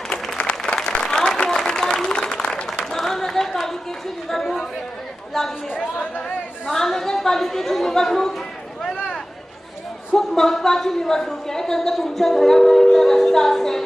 आज या ठिकाणी महानगरपालिकेची निवडणूक लागली महानगरपालिकेची निवडणूक खूप महत्वाची निवडणूक आहे. कारण का तुमच्या घरापर्यंत रस्ता असेल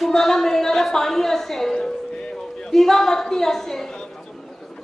तुम्हाला मिळणारं पाणी असेल दिवाबत्ती असेल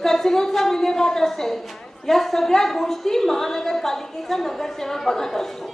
कचऱ्याचा विल्हेवाट असेल या सगळ्या गोष्टी महानगरपालिकेचा नगरसेवक बघत असतो.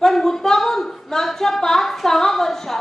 पण मुद्दामून मागच्या पाच सहा वर्षात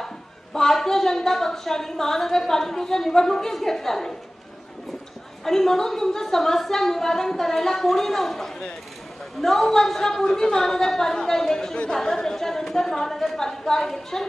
भारतीय जनता पक्षाने महानगरपालिकेच्या निवडणुकीच घेतल्या नाही आणि म्हणून तुमचं समस्या निवारण करायला कोणी नव्हतं. नऊ वर्षापूर्वी महानगरपालिका इलेक्शन झालं त्याच्यानंतर महानगरपालिका इलेक्शन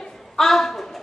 आज होत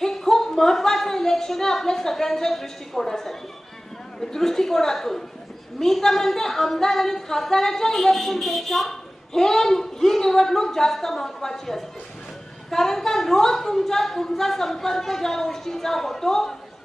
हे खूप महत्वाचं इलेक्शन आहे आपल्या सगळ्यांच्या दृष्टिकोनासाठी. दृष्टिकोनातून. मी तर म्हणते आमदार आणि खासदाराच्या इलेक्शनपेक्षा हे ही निवडणूक जास्त महत्वाची असते. कारण का रोज तुमच्या तुमचा संपर्क ज्या गोष्टीचा होतो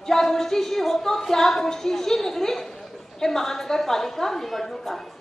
ज्या गोष्टीशी होतो त्या गोष्टीशी निगडीत हे महानगरपालिका निवडणूक आहे.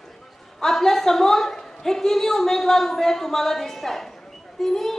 आपल्यासमोर हे तिन्ही उमेदवार उभे तुम्हाला दिसत आहेत तिन्ही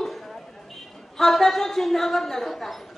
हाताच्या चिन्हावर लढत आहे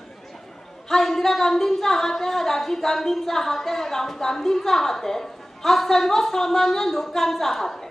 हा इंदिरा गांधींचा हात आहे हा राजीव गांधींचा हात आहे हा राहुल गांधींचा हात आहे हा सर्वसामान्य लोकांचा हात आहे.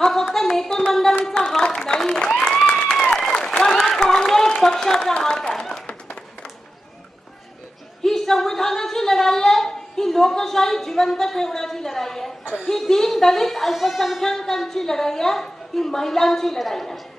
हा फक्त नेते मंडळीचा हात नाही आहे. हा काँग्रेस पक्षाचा हात आहे. ही संविधानाची लढाई आहे ही लोकशाही जिवंत ठेवण्याची लढाई आहे. ही दीन दलित अल्पसंख्याकांची लढाई आहे ही महिलांची लढाई आहे.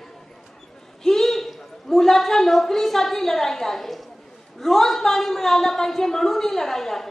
ही मुलाच्या नोकरीसाठी लढाई आहे. रोज पाणी मिळालं पाहिजे म्हणून ही लढाई आहे.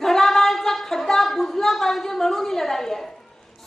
घराबाहेरचा खड्डा बुजला पाहिजे म्हणून ही लढाई आहे.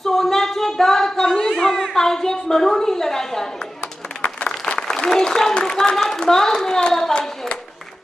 सोन्याचे दर कमी झाले पाहिजेत म्हणून ही लढाई आहे. रेशन दुकानात माल मिळाला पाहिजे.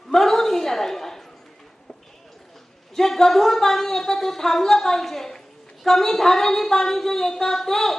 म्हणून ही लढाई आहे. जे गढूळ पाणी येतं ते थांबलं पाहिजे. कमी धारेने पाणी जे येतं ते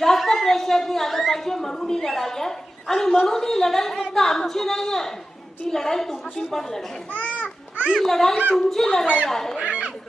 जास्त प्रेशरने आलं पाहिजे. म्हणून ही लढाई आहे. आणि म्हणून ही लढाई फक्त आमची नाही आहे. ती लढाई तुमची पण लढाई आहे. ही लढाई तुमची लढाई आहे.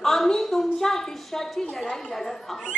आम्ही तुमच्या हिश्श्याची लढाई लढत आहोत.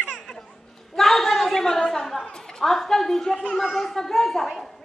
काय करायचं मला सांगा? आजकाल बीजेपी मध्ये सगळे जातात.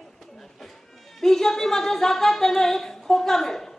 बीजेपी मध्ये जातात त्यांना एक खोका मिळतो.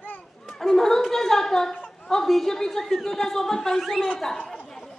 आणि म्हणून ते जातात. अहो बीजेपीच्या तिकिटासोबत पैसे मिळतात.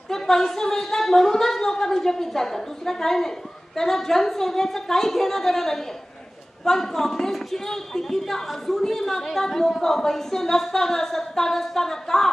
ते पैसे मिळतात म्हणूनच लोक बीजेपीत जातात. दुसरं काय नाही. त्यांना जनसेवेचं काही घेणं देणं नाहीये. पण काँग्रेसचे तिकीट अजूनही मागतात लोक. पैसे नसताना सत्ता नसताना का?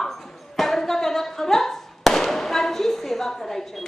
कारण का त्यांना खरंच लोकांची सेवा करायची आहे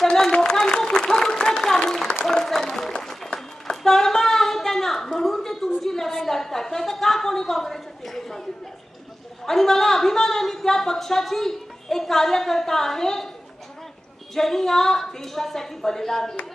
त्यांना लोकांचं सुख दुःख चालू तळमळ आहे त्यांना. म्हणून ते तुमची लढाई लढतात. नाही तर का कोणी काँग्रेसच्या तिकीट मागितलं? आणि मला अभिमान आहे मी त्या पक्षाची एक कार्यकर्ता आहे ज्यांनी या देशासाठी बलिदान दिलं.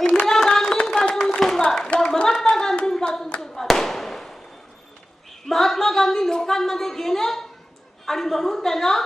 इंदिरा गांधींपासून सुरुवात महात्मा गांधींपासून सुरुवात. महात्मा गांधी लोकांमध्ये गेले आणि म्हणून त्यांना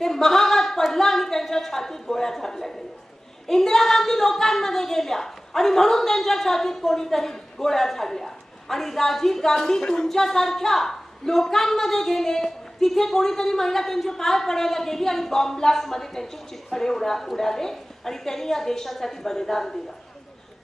ते महागात पडला आणि त्यांच्या छातीत गोळ्या झाडल्या गेल्या. इंदिरा गांधी लोकांमध्ये गेल्या. आणि म्हणून त्यांच्या छातीत कोणीतरी गोळ्या झाडल्या आणि राजीव गांधी तुमच्यासारख्या लोकांमध्ये गेले. तिथे कोणीतरी महिला त्यांचे पाय पडायला गेली आणि बॉम्ब ब्लास्टमध्ये त्यांचे चितखडे उडा उडाले आणि त्यांनी या देशासाठी बलिदान दिलं.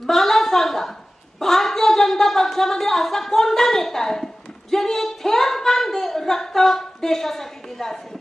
मला सांगा भारतीय जनता पक्षामध्ये असा कोणता नेता आहे ज्यांनी एक थेंब पण दे- रक्त देशासाठी दिला असेल?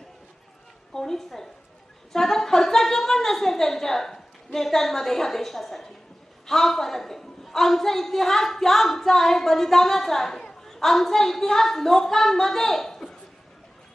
कोणीच नाही. साधा खर्चाचं पण नसेल त्यांच्या नेत्यांमध्ये ह्या देशासाठी. हा फरक आहे. आमचा इतिहास त्यागचा आहे बलिदानाचा आहे. आमचा इतिहास लोकांमध्ये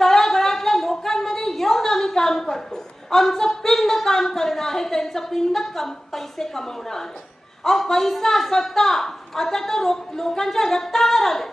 तळागळातल्या लोकांमध्ये येऊन आम्ही काम करतो. आमचं पिंड काम करणं आहे त्यांचं पिंड कम पैसे कमवणं आहे. अहो पैसा सत्ता आता तर लोकांच्या रक्तावर आले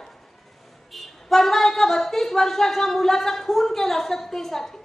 परवा एका बत्तीस वर्षाच्या मुलाचा खून केला सत्तेसाठी.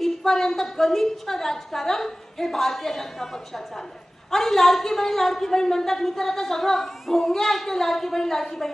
इथपर्यंत गलिच्छ राजकारण हे भारतीय जनता पक्षाचं आलं आणि लाडकी बहीण लाडकी बहीण म्हणतात मी तर आता सगळं भोंगे ऐकते लाडकी बहीण लाडकी बहीण.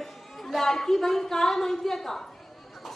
लाडकी बहीण काय माहितीये का?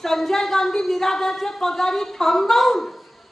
संजय गांधी निराधारचे पगारी थांबवून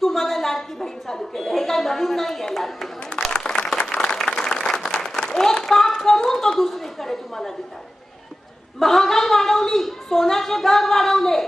तुम्हाला लाडकी बहीण चालू केलं. हे काय नवीन नाही आहे लाडकी बहीण. एक पाप करून तो दुसरीकडे तुम्हाला देतात. महागाई वाढवली सोन्याचे दर वाढवले.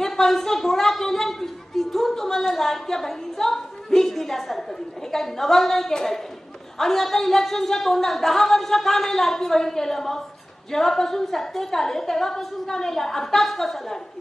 ते पैसे गोळा केले आणि तिथून तुम्हाला लाडक्या बहिणीचं भीक दिल्यासारखं दिलं. हे काय नवल नाही केलंय आणि आता इलेक्शनच्या तोंडात दहा वर्ष का नाही लाडकी बहीण केलं मग? जेव्हापासून सत्तेत आले तेव्हापासून का नाही आताच कसं लाडकी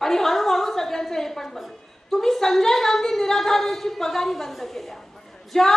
आणि हळूहळू सगळ्यांचं हे पण बंद. तुम्ही संजय गांधी निराधारेची पगारी बंद केल्या. ज्या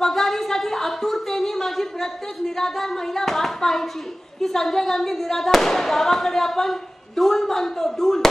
पगारीसाठी आतुरतेने माझी प्रत्येक निराधार महिला वाट पाहायची की संजय गांधी निराधारच्या गावाकडे आपण डूल म्हणतो डूल.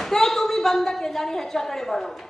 ते तुम्ही बंद केलं आणि ह्याच्याकडे वळवलं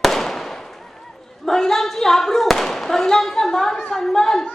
महिलांची आबरू महिलांचा मान सन्मान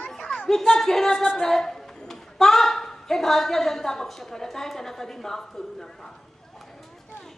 विकत घेण्याचा प्रयत्न पाप हे भारतीय जनता पक्ष करत आहे. त्यांना कधी माफ करू नका.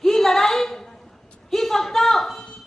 ही लढाई ही फक्त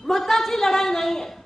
मताची लढाई नाही आहे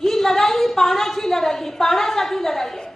ही लढाई ही पाण्याची लढाई ही पाण्यासाठी लढाई आहे.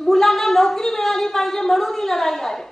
मुलांना नोकरी मिळाली पाहिजे म्हणून ही लढाई आहे.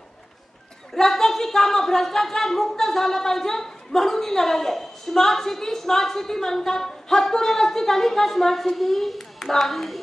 रस्त्याची कामं भ्रष्टाचार मुक्त झालं पाहिजे म्हणून ही लढाई आहे. स्मार्ट सिटी स्मार्ट सिटी म्हणतात. हत्तुरे व्यवस्थित आली का स्मार्ट सिटी नाही.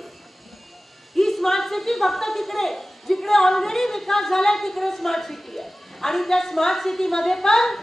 ही स्मार्ट सिटी फक्त तिकडे जिकडे ऑलरेडी विकास झालाय तिकडे स्मार्ट सिटी आहे. आणि त्या स्मार्ट सिटी मध्ये पण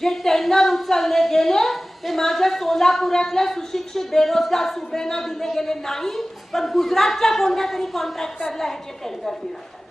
जे टेंडर उचलले गेले ते माझ्या सोलापुरातल्या सुशिक्षित बेरोजगार सुबेना दिले गेले नाही पण गुजरातच्या कोणत्या तरी कॉन्ट्रॅक्टरला ह्याचे टेंडर देण्यात आले.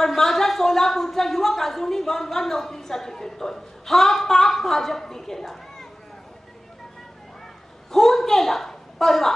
पण माझा सोलापूरचा युवक अजूनही वन वन नोकरीसाठी फिरतोय. हा पाप भाजपने केला. खून केला. परवा.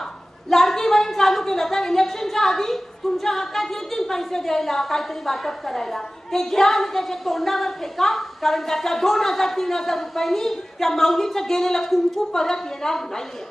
लाडकी बहीण चालू केलं. तर इलेक्शनच्या आधी तुमच्या हातात येतील पैसे द्यायला काहीतरी वाटप करायला. ते घ्या आणि त्याच्या तोंडावर फेका कारण त्याच्या दोन हजार तीन हजार रुपयांनी त्या माऊलीचं गेलेलं कुंकू परत येणार नाहीये.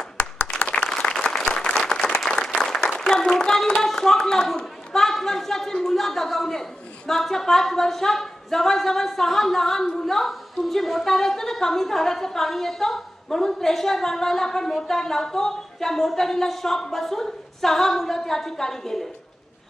त्या मोटारीला शॉक लागून पाच वर्षाची मुलं दगवलेत मागच्या पाच वर्षात जवळजवळ सहा लहान मुलं तुमची मोटार असते ना कमी धाराचं पाणी येतं. म्हणून प्रेशर वाढवायला आपण मोटार लावतो. त्या मोटारीला शॉक बसून सहा मुलं त्या ठिकाणी गेले.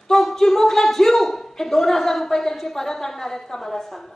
तो चिमुकला जीव. हे दोन हजार रुपये त्यांचे परत आणणार आहेत का मला सांगा.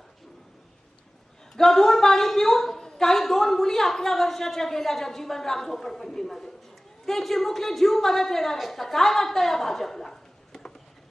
गढूळ पाणी पिऊन काही दोन मुली अकरा वर्षाच्या गेल्या ज्या जीवन राम झोपडपट्टीमध्ये. ते चिमुकले जीव परत येणार आहेत का? काय वाटतं या भाजपला?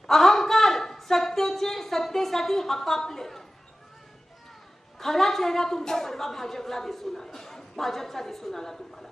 अहंकार सत्तेचे सत्तेसाठी हपापले खरा चेहरा तुमचा परवा भाजपला दिसून आला. भाजपचा दिसून आला तुम्हाला.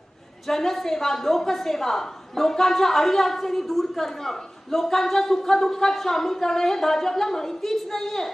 जनसेवा लोकसेवा लोकांच्या अडी अडचणी दूर करणं लोकांच्या सुखदुःखात सामील करणं हे भाजपला माहितीच नाहीये.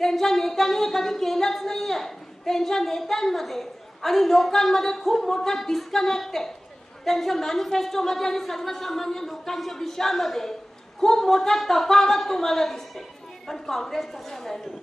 त्यांच्या नेत्यांनी हे कधी केलंच नाहीये. त्यांच्या नेत्यांमध्ये आणि लोकांमध्ये खूप मोठा डिस्कनेक्ट आहे. त्यांच्या मॅनिफेस्टोमध्ये आणि सर्वसामान्य लोकांच्या विषयामध्ये खूप मोठा तफावत तुम्हाला दिसते. पण काँग्रेस तसं नाही.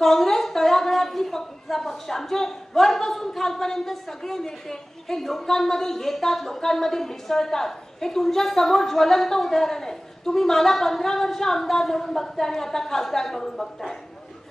काँग्रेस तळागळातली पक्ष पक्ष. आमचे वरपासून खालपर्यंत सगळे नेते हे लोकांमध्ये येतात लोकांमध्ये मिसळतात. हे तुमच्यासमोर ज्वलंत उदाहरण आहे. तुम्ही मला पंधरा वर्ष आमदार म्हणून बघताय आणि आता खासदार म्हणून बघताय.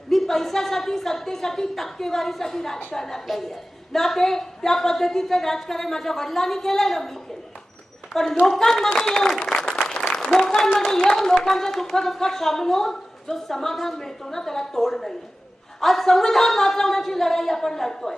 मी पैशासाठी सत्तेसाठी टक्केवारीसाठी राजकारणात नाही आहे ना ते त्या पद्धतीचं राजकारण माझ्या वडिलांनी केलंय ना मी केलंय. पण लोकांमध्ये येऊन लोकांमध्ये येऊन लोकांच्या सुखदुःखात सामील होऊन जो समाधान मिळतो ना त्याला तोड नाही आज संविधान वाचवण्याची लढाई आपण लढतोय.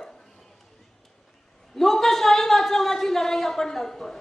लोकशाही वाचवण्याची लढाई आपण लढतोय.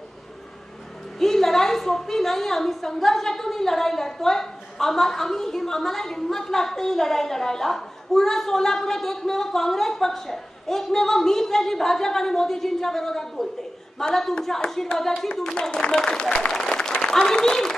ही लढाई सोपी नाही आम्ही संघर्षातून ही लढाई लढतोय. आम्ही आम्हाला हिंमत लागते ही लढाई लढायला. पूर्ण सोलापुरात एकमेव काँग्रेस पक्ष आहे. एकमेव मीच आहे जी भाजप आणि मोदीजींच्या विरोधात बोलते. मला तुमच्या आशीर्वादाची तुमच्या हिंमतची गरज आहे आणि मी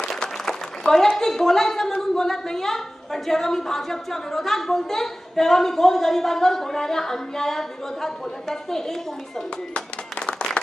वैयक्तिक बोलायचं म्हणून बोलत नाहीये पण जेव्हा मी भाजपच्या विरोधात बोलते तेव्हा मी गोल गरिबांवर होणाऱ्या अन्यायाविरोधात बोलत असते हे तुम्ही समजून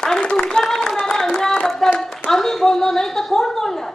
आणि तुमच्यावर होणाऱ्या अन्यायाबद्दल आम्ही बोललो नाही तर कोण बोलणार?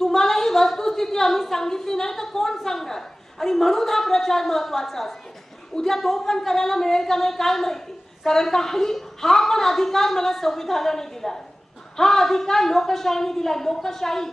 तुम्हाला ही वस्तुस्थिती आम्ही सांगितली नाही तर कोण सांगणार? आणि म्हणून हा प्रचार महत्त्वाचा असतो. उद्या तो पण करायला मिळेल का नाही काय माहिती? कारण का ही हा पण अधिकार मला संविधानाने दिला आहे. हा अधिकार लोकशाहीने दिलाय लोकशाही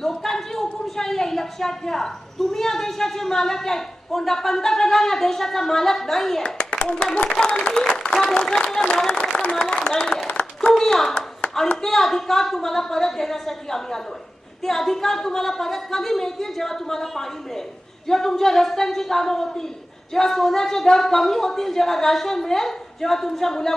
लोकांची हुकुमशाही आहे लक्षात घ्या तुम्ही या देशाचे मालक आहेत कोणता पंतप्रधान या देशाचा मालक नाही आहे. कोणता मुख्यमंत्री या देशाच्या महाराष्ट्राचा मालक आहे. तुम्ही आहात आणि ते अधिकार तुम्हाला परत देण्यासाठी आम्ही आलोय ते अधिकार तुम्हाला परत कधी मिळतील जेव्हा तुम्हाला पाणी मिळेल? जेव्हा तुमच्या रस्त्यांची कामं होतील? जेव्हा सोन्याचे दर कमी होतील जेव्हा राशन मिळेल जेव्हा तुमच्या मुला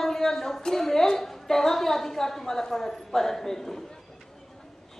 मुलींना नोकरी मिळेल तेव्हा ते अधिकार तुम्हाला परत परत मिळतील.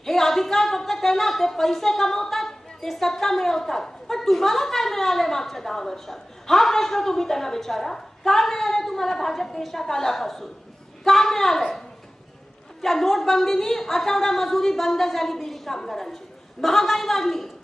हे अधिकार फक्त त्यांना ते पैसे कमवतात ते सत्ता मिळवतात. पण तुम्हाला काय मिळालंय मागच्या दहा वर्षात? हा प्रश्न तुम्ही त्यांना विचारा. काय मिळालंय तुम्हाला भाजप देशात आल्यापासून? काय मिळालंय? त्या नोटबंदीनी आठवडा मजुरी बंद झाली बिली कामगारांची. महागाई वाढली.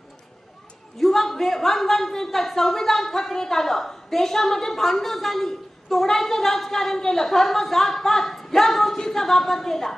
युवक वन वन फिरतात संविधान खतरेत आलं. देशामध्ये भांडण झाली. तोडायचं राजकारण केलं. धर्म जात पात या गोष्टीचा वापर केला.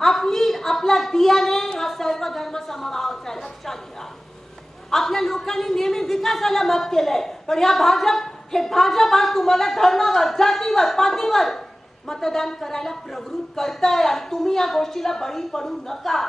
आपली आपला डीएनए हा सर्व धर्म समभावाचा आहे. लक्षात घ्या आपल्या लोकांनी नेहमी विकासाला मत केलंय. पण या भाजप हे भाजप आज तुम्हाला धर्मावर जातीवर पातीवर मतदान करायला प्रवृत्त करताय आणि तुम्ही या गोष्टीला बळी पडू नका.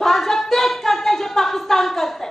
भाजप तेच करते जे पाकिस्तान करते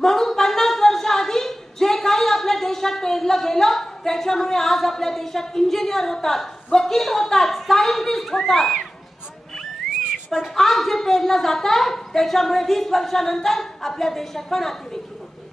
म्हणून पन्नास वर्ष आधी जे काही आपल्या देशात पेरलं गेलं त्याच्यामुळे आज आपल्या देशात इंजिनियर होतात वकील होतात सायंटिस्ट होतात. पण आज जे पेरलं जात आहे त्याच्यामुळे वीस वर्षानंतर आपल्या देशात पण अतिरेकी होते.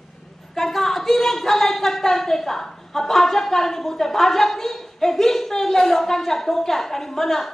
कारण का अतिरेक झालाय कट्टरतेचा. हा भाजप कारणीभूत आहे. भाजपनी हे वीज पेरले लोकांच्या डोक्यात आणि मनात.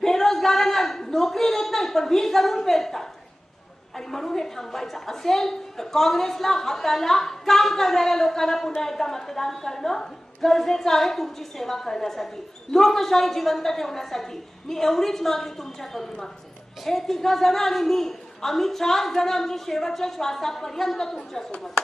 बेरोजगारांना नोकरी देत नाही पण वीज जरूर पेरतात आणि म्हणून हे थांबवायचं असेल तर काँग्रेसला हाताला काम करणाऱ्या लोकांना पुन्हा एकदा मतदान करणं गरजेचं आहे तुमची सेवा करण्यासाठी लोकशाही जिवंत ठेवण्यासाठी. मी एवढीच मागणी तुमच्याकडून मागते. हे तिघ जण आणि मी आम्ही चार जण आमच्या शेवटच्या श्वासापर्यंत तुमच्यासोबत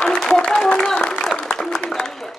आणि खोटं बोलणं आमची संस्कृती नाहीये.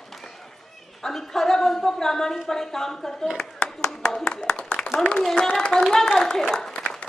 आम्ही खरं बोलतो प्रामाणिकपणे काम करतो तुम्ही बघितलंय. म्हणून येणाऱ्या पंधरा तारखेला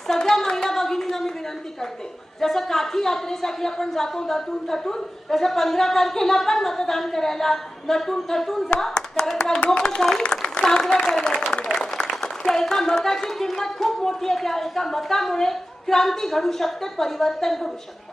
सगळ्या महिला भगिनींना मी विनंती करते जसं काठी यात्रेसाठी आपण जातो नटून थटून तसं पंधरा तारखेला पण मतदान करायला नटून थटून जा कारण का लोकशाही साजरा करण्याचा दिवस. त्या एका मताची किंमत खूप मोठी आहे त्या एका मतामुळे क्रांती घडू शकते परिवर्तन घडू शकतं.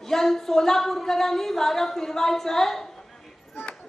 यं सोलापूरकरांनी वारं फिरवायचं आहे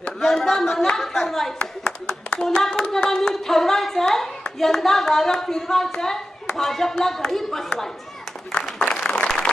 यंदा मनात ठरवायचं सोलापूरकरांनी ठरवायचंय यंदा वारं फिरवायचंय भाजपला घरी बसवायचं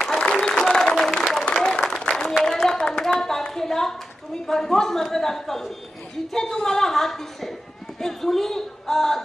अशी मी तुम्हाला विनंती करते. आणि येणाऱ्या पंधरा तारखेला तुम्ही भरघोस मतदान करून जिथे तुम्हाला हात दिसेल हे जुनी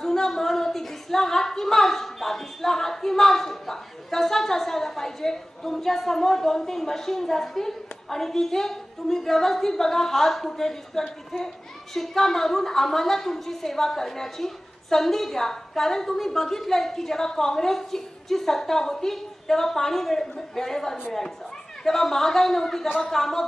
जुनं म्हण होती दिसला हात की मार शिकता दिसला हात की मार शिकता तसाच असायला पाहिजे. तुमच्यासमोर दोन तीन मशीन्स असतील आणि तिथे तुम्ही व्यवस्थित बघा हात कुठे दिसतात तिथे. शिक्का मारून आम्हाला तुमची सेवा करण्याची संधी द्या. कारण तुम्ही बघितलंय की जेव्हा काँग्रेसची ची सत्ता होती तेव्हा पाणी वेळेवर मिळायचं. तेव्हा महागाई नव्हती तेव्हा कामं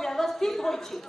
व्यवस्थित व्हायची.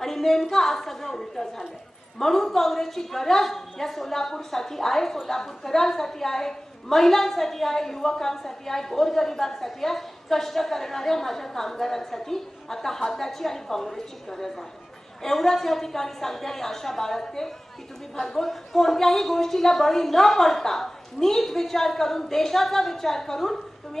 आणि नेमकं आज सगळं उलट झालंय. म्हणून काँग्रेसची गरज या सोलापूरसाठी आहे सोलापूरकरांसाठी आहे महिलांसाठी आहे युवकांसाठी आहे गोरगरिबांसाठी आहे कष्ट करणाऱ्या माझ्या कामगारांसाठी आता हाताची आणि काँग्रेसची गरज आहे. एवढंच या ठिकाणी सांगते आणि आशा बाळगते की तुम्ही भरघोस कोणत्याही गोष्टीला बळी न पडता नीट विचार करून देशाचा विचार करून तुम्ही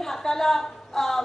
हाताला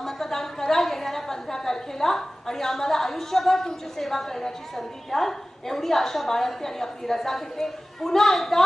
मतदान करा येणाऱ्या पंधरा तारखेला आणि आम्हाला आयुष्यभर तुमची सेवा करण्याची संधी द्याल. एवढी आशा बाळगते आणि आपली रजा घेते. पुन्हा एकदा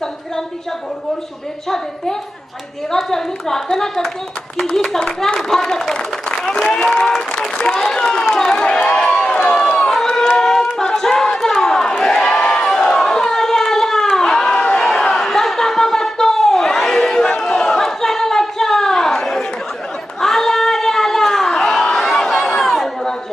संक्रांतीच्या गोड गोड शुभेच्छा देते आणि देवाचरणी प्रार्थना करते की ही संक्रांत भाजप